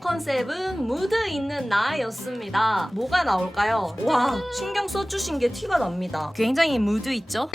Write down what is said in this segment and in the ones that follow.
컨셉은 무드 있는 나였습니다. 뭐가 나올까요? 와, 신경 써주신 게 티가 납니다. 굉장히 무드 있죠?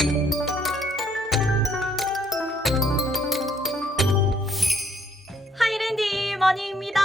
하이랜디 머니입니다.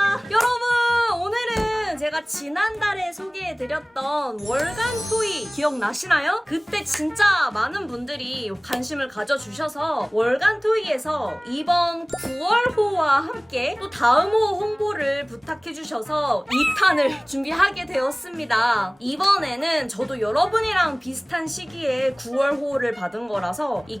여러분, 오늘은 제가 지난달에 소 개해드렸던 월간 토이 기억나시나요? 그때 진짜 많은 분들이 관심을 가져주셔서 월간 토이에서 이번 9월호와 함께 또 다음 호 홍보를 부탁해주셔서 2탄을 준비하게 되었습니다. 이번에는 저도 여러분이랑 비슷한 시기에 9월호를 받은 거라서 이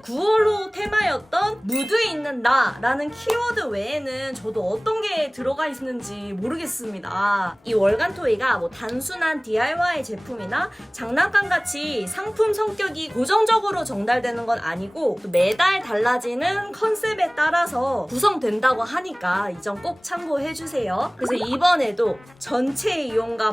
9월호 테마였던 무드 있는 나라는 키워드 외에는 저도 어떤 게 들어가 있는지 모르겠습니다. 이 월간 토이가 뭐 단순한 DIY 제품이나 장난감 같이 상품 성격이 고정적으로 전달되는 건 아니고 또 매달 달라지는 컨셉에 따라서 구성된다고 하니까 이 점 꼭 참고해 주세요. 그래서 이번에도 전체 이용가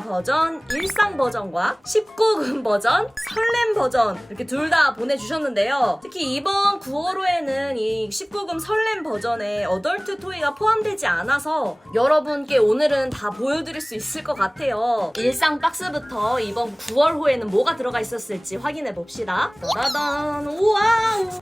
버전, 일상 버전과 19금 버전, 설렘 버전 이렇게 둘 다 보내주셨는데요. 특히 이번 9월호에는 이 19금 설렘 버전에 어덜트 토이가 포함되지 않아서 여러분께 오늘은 다 보여드릴 수 있을 것 같아요. 일상 박스 부터 이번 9월호에는 뭐가 들어가 있었을지 확인해 봅시다. 따다단 우와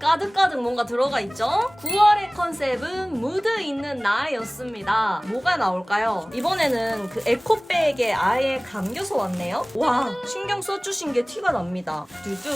가득가득 뭔가 들어가 있죠? 9월의 컨셉은 무드 있는 나였습니다. 뭐가 나올까요? 이번에는 그 에코백에 아예 감겨서 왔네요. 와 신경 써주신 게 티가 납니다. 두둥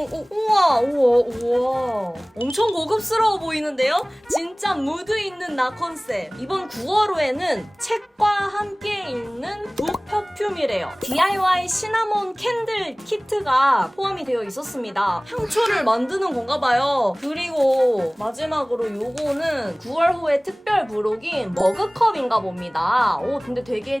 오, 우와 우와 우와 엄청 고급스러워 보이는데요? 진짜 무드 있는 나 컨셉. 이번 9월호에는 책과 함께 읽는 북 퍼퓸이래요. DIY 시나몬 캔들 키트가 포함이 되어 있었습니다. 향초를 만드는 건가 봐요. 그리고 마지막으로 요거는 9월호의 특별 부록인 머그컵인가 봅니다. 오 근데 되게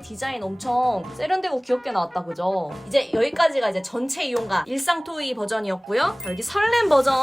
디자인 엄청 세련되고 귀엽게 나왔다 그죠? 이제 여기까지가 이제 전체 이용가 일상 토이 버전이었고요. 자, 여기 설렘 버전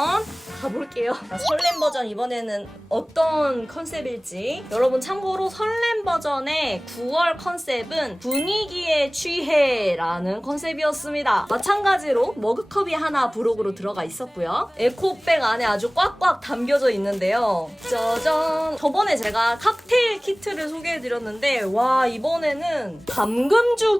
가볼게요. 자, 설렘 버전 이번에는 어떤 컨셉일지 여러분 참고로 설렘 버전의 9월 컨셉은 분위기에 취해라는 컨셉이었습니다. 마찬가지로 머그컵이 하나 부록으로 들어가 있었고요. 에코백 안에 아주 꽉꽉 담겨져 있는데요. 짜잔! 저번에 제가 칵테일 키트를 소개해드렸는데 와 이번에는 감금주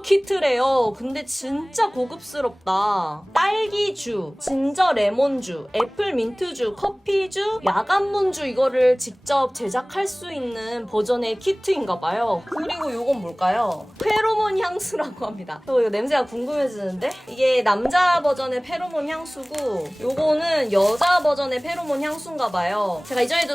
키트래요. 근데 진짜 고급스럽다. 딸기주, 진저 레몬주, 애플 민트주, 커피주, 야간문주 이거를 직접 제작할 수 있는 버전의 키트인가 봐요. 그리고 이건 뭘까요? 페로몬 향수라고 합니다. 또 이거 냄새가 궁금해지는데? 이게 남자 버전의 페로몬 향수고 요거는 여자 버전의 페로몬 향수인가 봐요. 제가 이전에도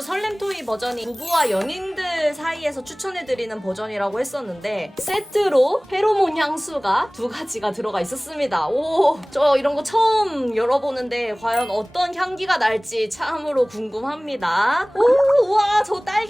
설렘토이 버전이 부부와 연인 들 사이에서 추천해드리는 버전이라고 했었는데 세트로 페로몬 향수가 두 가지가 들어가 있었습니다. 오, 저 이런 거 처음 열어보는데 과연 어떤 향기가 날지 참으로 궁금합니다. 오, 우와, 저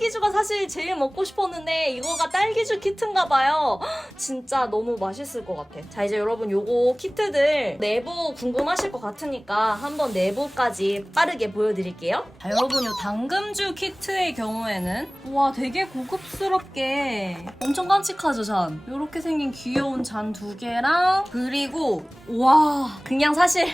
딸기주가 사실 제일 먹고 싶었는데 이거가 딸기주 키트인가 봐요. 진짜 너무 맛있을 것 같아. 자, 이제 여러분 요거 키트들 내부 궁금하실 것 같으니까 한번 내부까지 빠르게 보여드릴게요. 자, 여러분 요 당금주 키트의 경우에는 와 되게 고급스럽게 엄청 깜찍하죠 잔. 요렇게 생긴 귀여운 잔 두 개랑 그리고 와 그냥 사실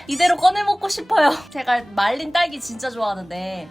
이대로 꺼내 먹고 싶어요. 제가 말린 딸기 진짜 좋아하는데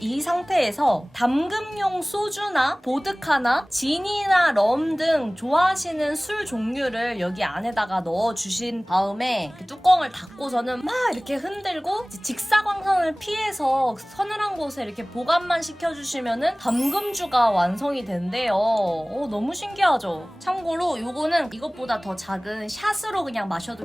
이 상태에서 담금용 소주나 보드카나 진이나 럼 등 좋아하시는 술 종류를 여기 안에다가 넣어 주신 다음에 그 뚜껑을 닫고서는 막 이렇게 흔들고 직사광선을 피해서 서늘한 곳에 이렇게 보관만 시켜주시면은 담금주가 완성이 된대요. 오, 너무 신기하죠? 참고로 요거는 이것보다 더 작은 샷으로 그냥 마셔도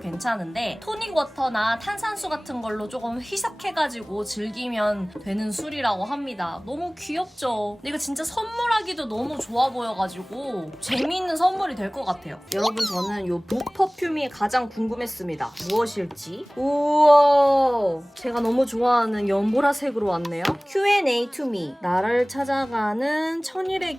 괜찮은데 토닉 워터나 탄산수 같은 걸로 조금 희석해가지고 즐기면 되는 술이라고 합니다. 너무 귀엽죠? 근데 이거 진짜 선물하기도 너무 좋아 보여가지고 재미있는 선물이 될 것 같아요. 여러분 저는 요 북 퍼퓸이 가장 궁금했습니다. 무엇일지? 우와 제가 너무 좋아하는 연보라색으로 왔네요. Q&A to me 나를 찾아가는 천일의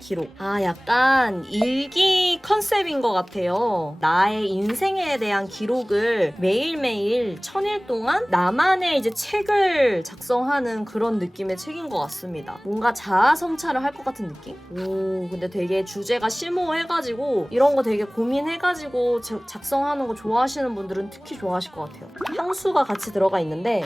기록 아 약간 일기 컨셉인 것 같아요. 나의 인생에 대한 기록을 매일매일 천일 동안 나만의 이제 책을 작성하는 그런 느낌의 책인 것것 같습니다. 뭔가 자아 성찰을 할 것 같은 느낌? 오, 근데 되게 주제가 심오해가지고 이런 거 되게 고민해가지고 자- 작성하는 거 좋아하시는 분들은 특히 좋아하실 것 같아요. 향수가 같이 들어가 있는데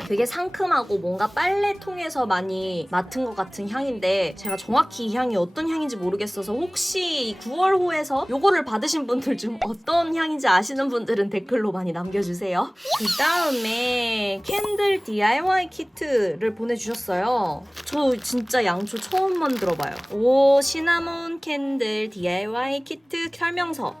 되게 상큼하고 뭔가 빨래통에서 많이 맡은 것 같은 향인데 제가 정확히 이 향이 어떤 향인지 모르겠어서 혹시 이 9월 호에서 요거를 받으신 분들 중 어떤 향인지 아시는 분들은 댓글로 많이 남겨주세요. 그 다음에 캔들 DIY 키트를 보내주셨어요. 저 진짜 양초 처음 만들어봐요. 오 시나몬 캔들 DIY 키트 설명서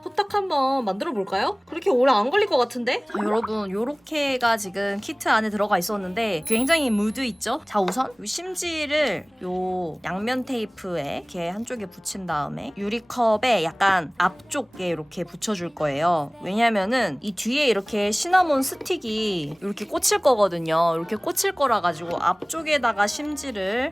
호떡 한번 만들어 볼까요? 그렇게 오래 안 걸릴 것 같은데? 자 여러분 요렇게가 지금 키트 안에 들어가 있었는데 굉장히 무드 있죠? 자 우선 요 심지를 요 양면 테이프에 이렇게 한쪽에 붙인 다음에 유리컵에 약간 앞쪽에 이렇게 붙여줄 거예요. 왜냐면은 이 뒤에 이렇게 시나몬 스틱이 이렇게 꽂힐 거거든요. 이렇게 꽂힐 거라 가지고 앞쪽에다가 심지를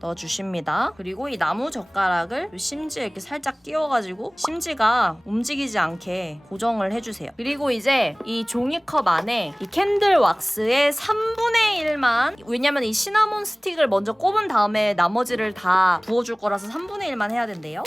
넣어주십니다. 그리고 이 나무 젓가락을 요 심지에 이렇게 살짝 끼워가지고 심지가 움직이지 않게 고정을 해주세요. 그리고 이제 이 종이컵 안에 이 캔들 왁스의 3분의 1만 왜냐면 이 시나몬 스틱을 먼저 꼽은 다음에 나머지를 다 부어줄 거라서 3분의 1만 해야 된대요.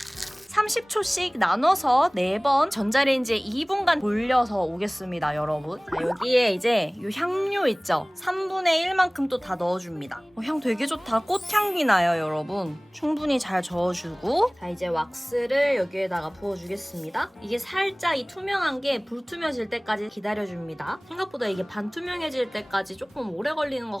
30초씩 나눠서 4번 전자레인지에 2분간 돌려서 오겠습니다, 여러분. 자, 여기에 이제 이 향료 있죠? 3분의 1만큼 또 다 넣어줍니다. 어, 향 되게 좋다. 꽃향기 나요, 여러분. 충분히 잘 저어주고 자, 이제 왁스를 여기에다가 부어주겠습니다. 이게 살짝 이 투명한 게 불투명해질 때까지 기다려줍니다. 생각보다 이게 반투명해질 때까지 조금 오래 걸리는 것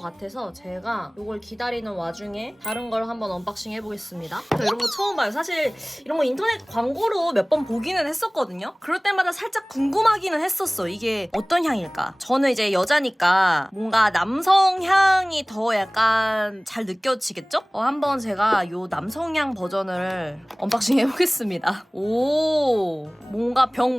같아서 제가 이걸 기다리는 와중에 다른 걸 한번 언박싱 해보겠습니다. 저 이런 거 처음 봐요. 사실 이런 거 인터넷 광고로 몇 번 보기는 했었거든요. 그럴 때마다 살짝 궁금하기는 했었어. 이게 어떤 향일까? 저는 이제 여자니까 뭔가 남성 향이 더 약간 잘 느껴지겠죠? 어, 한번 제가 요 남성 향 버전을 언박싱 해보겠습니다. 오, 뭔가 병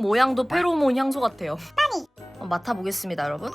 모양도 페로몬 향수 같아요. 어, 맡아보겠습니다, 여러분.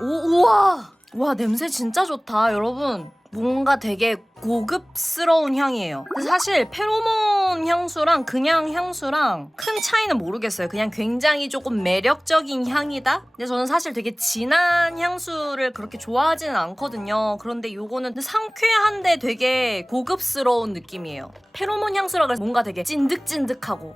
오, 우와! 와, 냄새 진짜 좋다, 여러분. 뭔가 되게 고급스러운 향이에요. 사실 페로몬 향수랑 그냥 향수랑 큰 차이는 모르겠어요. 그냥 굉장히 조금 매력적인 향이다? 근데 저는 사실 되게 진한 향수를 그렇게 좋아하지는 않거든요. 그런데 요거는 상쾌한데 되게 고급스러운 느낌이에요. 페로몬 향수라 그래서 뭔가 되게 찐득찐득하고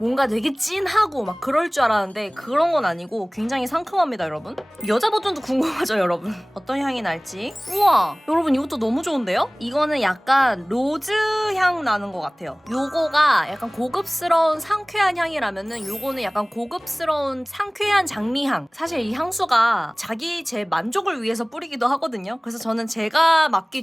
뭔가 되게 찐하고 막 그럴 줄 알았는데 그런 건 아니고 굉장히 상큼합니다, 여러분. 여자 버전도 궁금하죠, 여러분? 어떤 향이 날지. 우와! 여러분 이것도 너무 좋은데요? 이거는 약간 로즈 향 나는 것 같아요. 요거가 약간 고급스러운 상쾌한 향이라면은 요거는 약간 고급스러운 상쾌한 장미향. 사실 이 향수가 자기 제 만족을 위해서 뿌리기도 하거든요. 그래서 저는 제가 맡기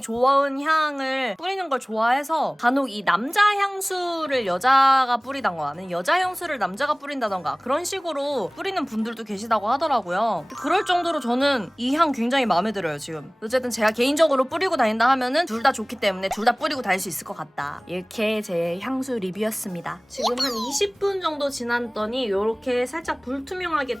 좋은 향을 뿌리는 걸 좋아해서 간혹 이 남자 향수를 여자가 뿌리던가 여자 향수를 남자가 뿌린다던가 그런 식으로 뿌리는 분들도 계시다고 하더라고요. 그럴 정도로 저는 이 향 굉장히 마음에 들어요 지금. 어쨌든 제가 개인적으로 뿌리고 다닌다 하면은 둘 다 좋기 때문에 둘다 뿌리고 다닐 수 있을 것 같다. 이렇게 제 향수 리뷰였습니다. 지금 한 20분 정도 지났더니 이렇게 살짝 불투명하게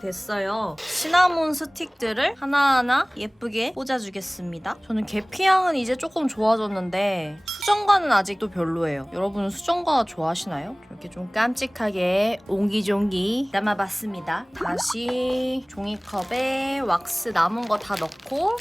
됐어요. 시나몬 스틱들을 하나하나 예쁘게 꽂아주겠습니다. 저는 계피향은 이제 조금 좋아졌는데 수정과는 아직도 별로예요. 여러분은 수정과 좋아하시나요? 이렇게 좀 깜찍하게 옹기종기 담아봤습니다. 다시 종이컵에 왁스 남은 거 다 넣고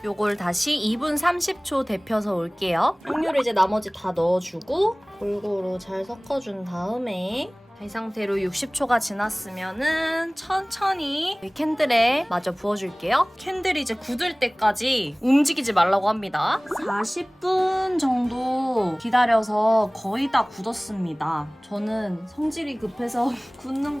요걸 다시 2분 30초 데펴서 올게요. 향료를 이제 나머지 다 넣어주고 골고루 잘 섞어준 다음에 이 상태로 60초가 지났으면은 천천히 이 캔들에 마저 부어줄게요. 캔들이 이제 굳을 때까지 움직이지 말라고 합니다. 40분 정도 기다려서 거의 다 굳었습니다. 저는 성질이 급해서 굳는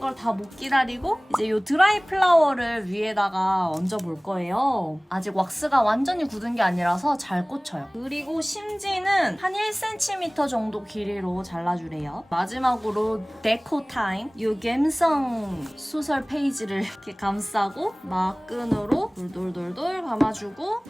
걸 다 못 기다리고 이제 이 드라이 플라워를 위에다가 얹어 볼 거예요. 아직 왁스가 완전히 굳은 게 아니라서 잘 꽂혀요. 그리고 심지는 한 1cm 정도 길이로 잘라주래요. 마지막으로 데코 타임 이 갬성 소설 페이지를 이렇게 감싸고 막끈으로 돌돌돌돌 감아주고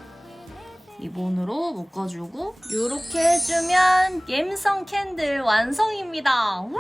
리본으로 묶어주고 이렇게 해주면 갬성 캔들 완성입니다. 우!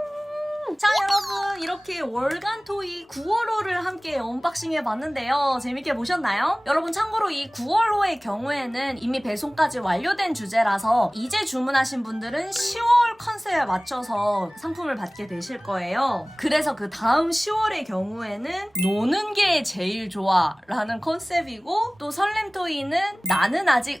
자 여러분 이렇게 월간 토이 9월호를 함께 언박싱 해봤는데요 재밌게 보셨나요? 여러분 참고로 이 9월호의 경우에는 이미 배송까지 완료된 주제라서 이제 주문하신 분들은 10월 10월 컨셉에 맞춰서 상품을 받게 되실 거예요. 그래서 그 다음 10월의 경우에는 노는 게 제일 좋아 라는 컨셉이고 또 설렘토이는 나는 아직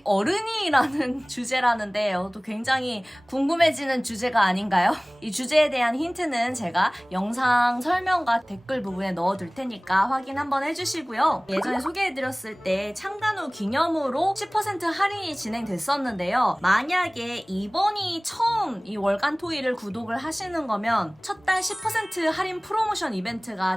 어른이라는 주제라는데 어, 또 굉장히 궁금해지는 주제가 아닌가요? 이 주제에 대한 힌트는 제가 영상 설명과 댓글 부분에 넣어둘 테니까 확인 한번 해주시고요. 예전에 소개해드렸을 때 창간 후 기념으로 10% 할인이 진행됐었는데요. 만약에 이번이 처음 이 월간 토이를 구독을 하시는 거면 첫 달 10% 할인 프로모션 이벤트가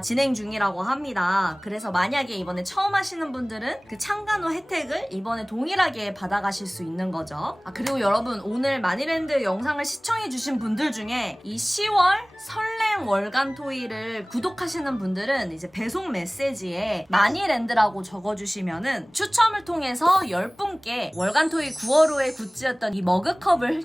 진행 중이라고 합니다. 그래서 만약에 이번에 처음 하시는 분들은 그 창간 후 혜택을 이번에 동일하게 받아가실 수 있는 거죠. 아, 그리고 여러분 오늘 마니랜드 영상을 시청해주신 분들 중에 이 10월 설렘 월간 토이를 구독하시는 분들은 이제 배송 메시지에 마니랜드라고 적어주시면은 추첨을 통해서 10분께 월간 토이 9월 호의 굿즈였던 이 머그컵을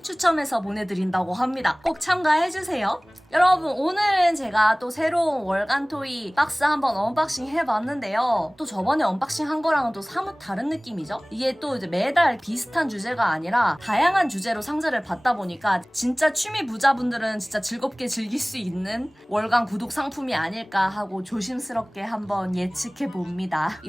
추첨해서 보내드린다고 합니다. 꼭 참가해주세요. 여러분 오늘은 제가 또 새로운 월간 토이 박스 한번 언박싱 해봤는데요. 또 저번에 언박싱 한 거랑은 또 사뭇 다른 느낌이죠? 이게 또 이제 매달 비슷한 주제가 아니라 다양한 주제로 상자를 받다 보니까 진짜 취미 부자분들은 진짜 즐겁게 즐길 수 있는 월간 구독 상품이 아닐까 하고 조심스럽게 한번 예측해 봅니다. 이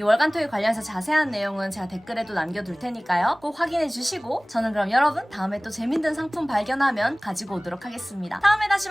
월간 토이 관련해서 자세한 내용은 제가 댓글에도 남겨둘 테니까요. 꼭 확인해 주시고 저는 그럼 여러분 다음에 또 재밌는 상품 발견하면 가지고 오도록 하겠습니다. 다음에 다시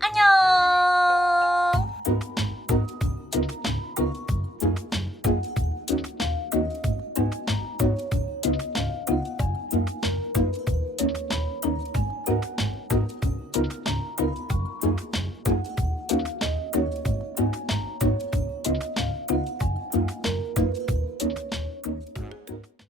안녕!